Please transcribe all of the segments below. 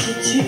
que tu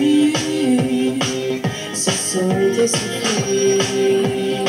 Ce sont des souvenirs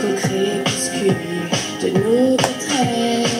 Qu'au crépuscule de nos détresses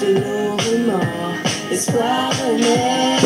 De nos remords, espoirs honnêtes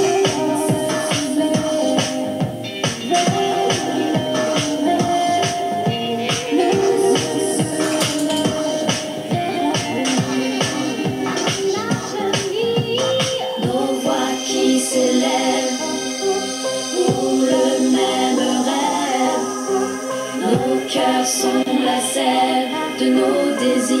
sont la sève de nos désirs.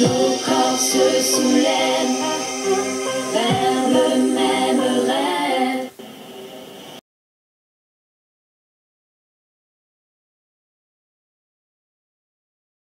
Nos corps se soulèvent.